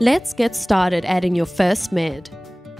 Let's get started adding your first med.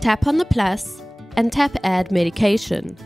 Tap on the plus and tap Add Medication.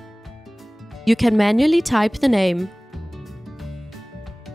You can manually type the name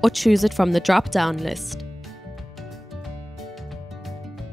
or choose it from the drop-down list.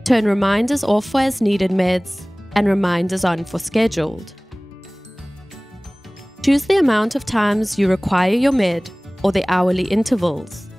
Turn reminders off for as needed meds and reminders on for scheduled. Choose the amount of times you require your med or the hourly intervals.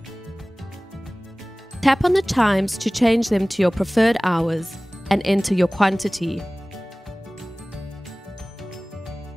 Tap on the times to change them to your preferred hours and enter your quantity.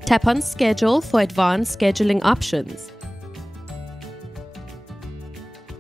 Tap on Schedule for advanced scheduling options,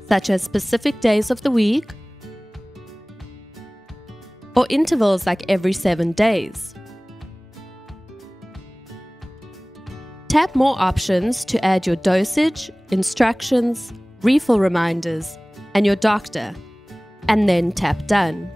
such as specific days of the week or intervals like every seven days. Tap More options to add your dosage, instructions, refill reminders, and your doctor, and then tap Done.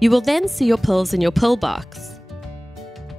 You will then see your pills in your pill box.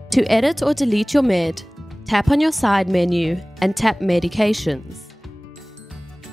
To edit or delete your med, tap on your side menu and tap Medications.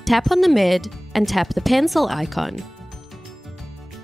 Tap on the med and tap the pencil icon.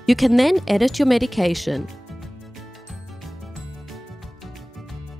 You can then edit your medication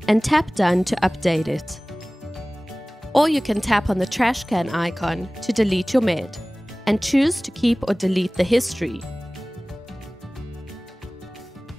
and tap Done to update it. Or you can tap on the trash can icon to delete your med and choose to keep or delete the history.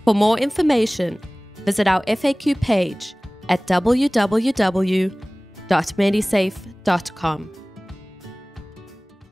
For more information, visit our FAQ page at www.medisafe.com.